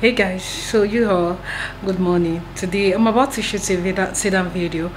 hey guys so you all good morning. Today i'm about to shoot a down video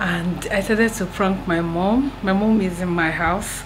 and i decided to prank my mom. My mom is in my house.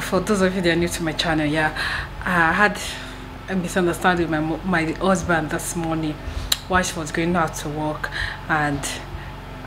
For those of you that are new to my channel yeah i had a misunderstanding with my my husband this morning while she was going out to work and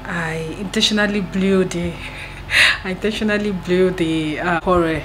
i intentionally blew the i intentionally blew the uh, horror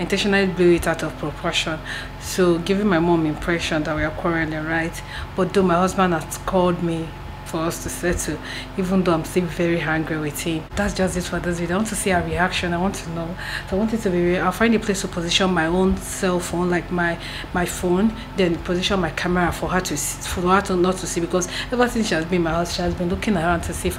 intentionally blew it out of proportion. So giving my mom impression that we are quarreling right? But though my husband has called me for us to settle even though i'm still very angry with him that's just it for this video. I want to see her reaction. I want to know. So i want it to be i'll find a place to position my own cell phone like my my phone then position my camera for her to for her to not to see because ever since she has been my house she has been looking around to see if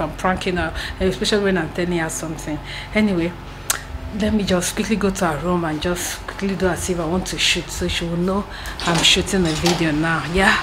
i'm pranking her especially when i'm telling her something. Anyway let me just quickly go to her room and just quickly do as if I want to shoot so she will know I'm shooting a video now. Yeah.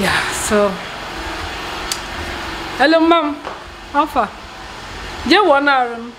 Yeah. So Hello mom. How far? Room.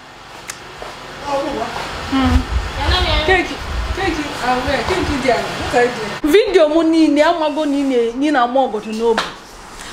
Hmm. Ah? Keki there. What are you doing? Video mo ni amago ni ni ni na mo go to know.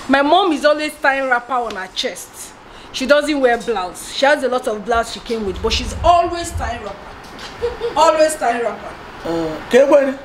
My mom is always tying wrapper on her chest. She doesn't wear blouse. She has a lot of blouse she came with, but she's always tying wrapper. always tying wrapper. Uh, Kekwe.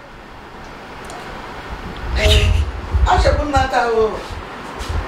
Ashebu nata o.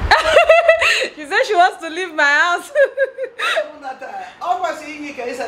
she said she wants to leave my house. Ashebu nata. Ọ kwasị inyi ka ịsa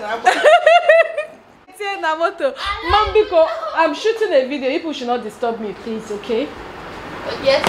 na moto. Mom, because I'm shooting a video. People should not disturb me, please, okay? Yes.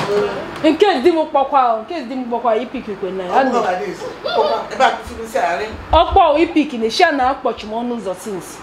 In case di mo pokwa o, in case di mo pokwa i pick kwe na. Anu ba dey so. Pokwa e ba ku fi si are. Opo o i pick ni sha na akpo chimo no zo things.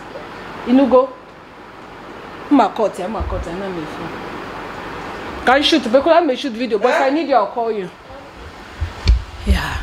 Inugo. Ma court e ma court na me fi. Can shoot because I may shoot video but eh? I need you I'll call you. Yeah.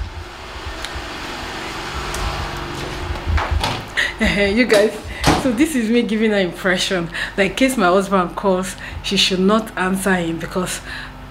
you guys so this is me giving her impression. That in case my husband calls she should not answer him because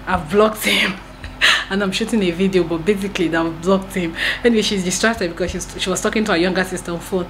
i've blocked him. And i'm shooting a video but basically i've blocked him. Anyway she's distracted because she's, she was talking to her younger sister on phone.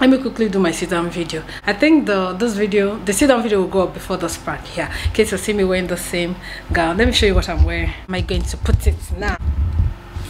Let me quickly do my sit down video. I think the this video the sit down video will go up before the spark here in case you see me wearing the same gown. Let me show you what i'm wearing. Am i going to put it now?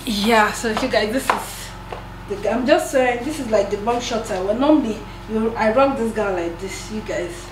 Yeah so if you guys this is the, i'm just saying this is like the bump shot i wear. Normally you i rock this gown like this you guys.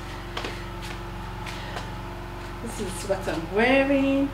This is what i'm wearing.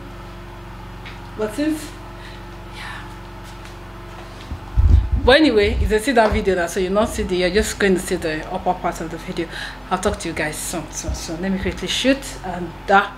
But since but anyway it's a sit down video now so you're not see the you're just going to see the upper part of the video. I'll talk to you guys soon so so let me quickly shoot and uh,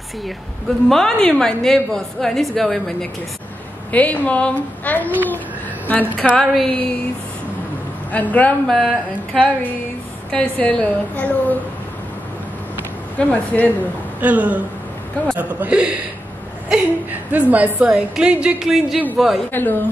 see you. Good morning my neighbors. Oh i need to go wear my necklace. Hey mom. And me. and carries and grandma and carries. Carry say hello. Hello. grandma say hello. Hello. come on. Ah, Papa. this is my son clingy clingy boy. Hello.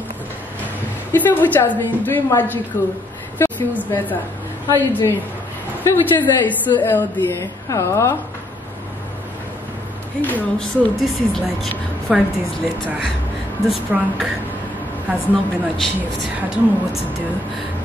Ife which has been doing magical Ife feels better. How you doing? Ife which's hair is so healthy eh? Aww. hey y'all so this is like five days later. This prank has not been achieved. I don't know what to do.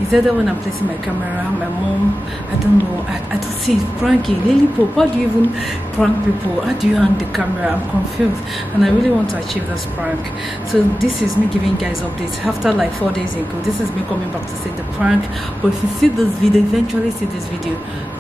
Is either when i'm placing my camera my mom i don't know. I, I don't see it. Pranking Lily Pope how do you even prank people? How do you hang the camera? I'm confused. And i really want to achieve this prank. So this is me giving guys updates. After like four days ago this is me coming back to say the prank. But if you see this video eventually see this video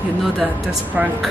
you know that this prank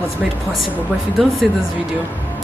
was made possible. But if you don't see this video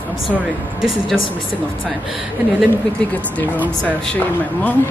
i'm sorry this is just wasting of time anyway let me quickly go to the room so i'll show you my mom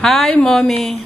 hi mommy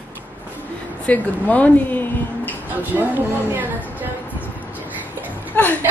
say good morning Good morning. and I'll teach you this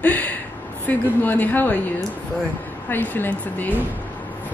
picture. say good morning how are you Fine. how are you feeling today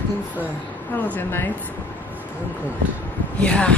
I'm fine. how was your night I'm good. yeah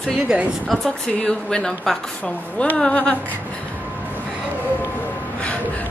so you guys i'll talk to you when i'm back from work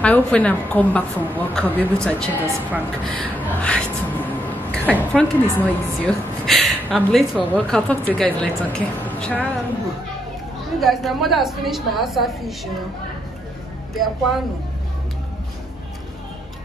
i hope when i come back from work i'll be able to achieve this prank I don't- God, pranking is not easy i'm late for work. I'll talk to you guys later okay? Ciao you guys my mother has finished my asa fish you know. They are kwano.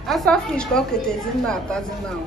Asa fish ka oketezi nna atazi now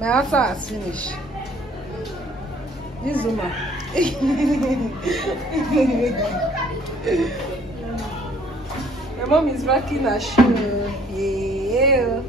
my asa has finished. This woman. My mom is rocking her shoe. Yeah.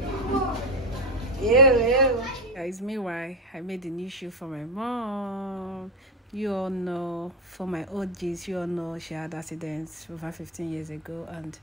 Yeah, yeah. Guys, meanwhile, I made a new shoe for my mom. You all know, for my OGs, you all know she had accidents over 15 years ago, and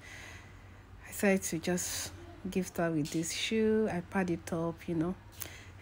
I decided to just gift her with this shoe. I pad it up, you know.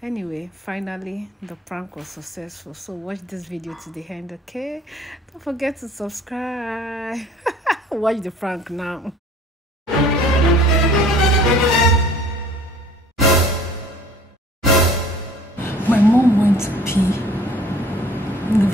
Anyway, finally, the prank was successful. So watch this video to the end, okay? Don't forget to subscribe. watch the prank now.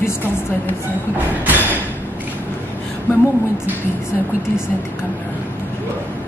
So I quickly. My mom went to pee, so I quickly set the camera.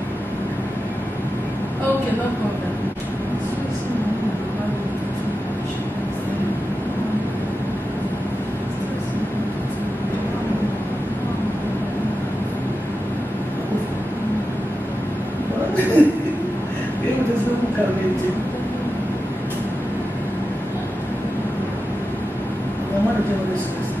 not a terrorist person.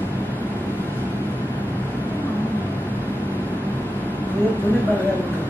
वो पुण्य पर है उनका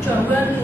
Tchau, Guarani.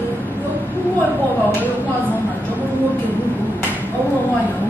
Eu, o amor, eu quase não, mas eu não vou que eu vou. 我问我要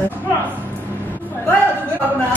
Vaya, tu veo una.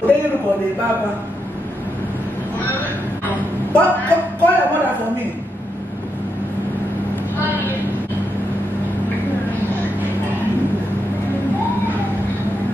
Tell for the Baba. But call your mother for me.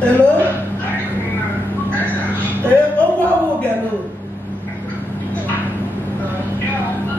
Hello? Eh, ó wá wo gẹ̀lò.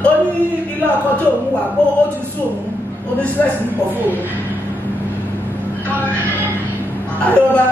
Ó ní ilé ọkọ tó ń wà bó useless ní pọ̀ fún òun. àdọ́ba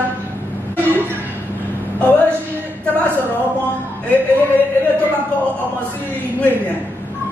ọ̀wọ́ ṣí tẹ́bá sọ̀rọ̀ ọmọ eré tó bá kọ́ ọmọ sí inú ènìyàn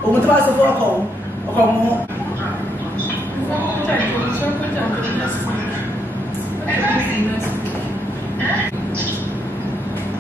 òun tó bá sọ fún ọkọ̀ òun ọkọ̀ òun mú.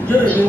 Jọ́rọ̀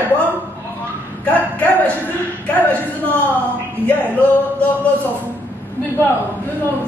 ẹ̀gbọ́n káìwé ṣíṣú náà ìyá ẹ̀ ló sọ fún. nígbà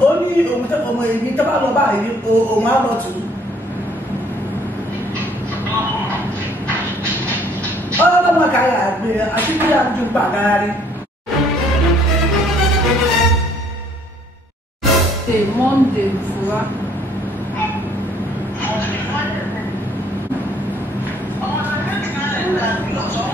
ó ní òun tẹ́ ọmọ èmi tó bá lọ bá èmi òun á lọ tù ú. ọlọ́mọ kàyà àgbẹ̀ àṣírí àjù pàgàrí. Monday, Monday, Fura. 班，比如说。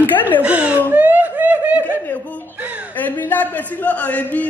Nke na-ekwu nke na-ekwu èmi lágbèsí ló èmi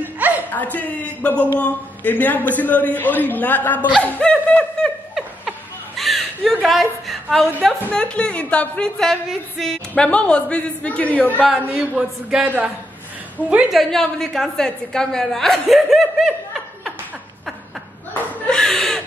àti gbogbo wọn èmi á gbèsí lórí orí lábọ́sí. You guys, I will definitely interpret everything. My mom was busy speaking Yoruba and Igbo together. We genuinely can set the camera.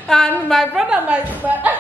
and my brother, my, my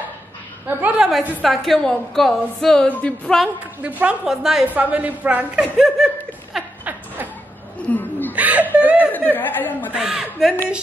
my brother and my sister came on call. So the prank the prank was now a family prank. then will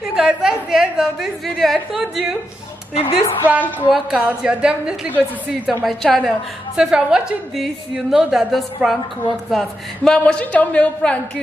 you guys that's the end of this video. I told you if this prank work out you're definitely going to see it on my channel. So if you're watching this you know that this prank worked out. My mail prank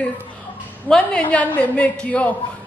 one ya na-make you up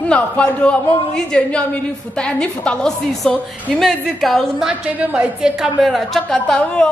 nna kwado amụmụ ije nyụọ mmiri fụta ya n'ifụtala ọsịsọ imezi ka na-achọ ebe ma itie kamera chọkata rụọ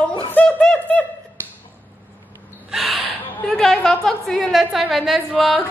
You guys, I'll talk to you later in my next vlog.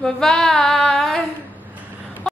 Bye bye.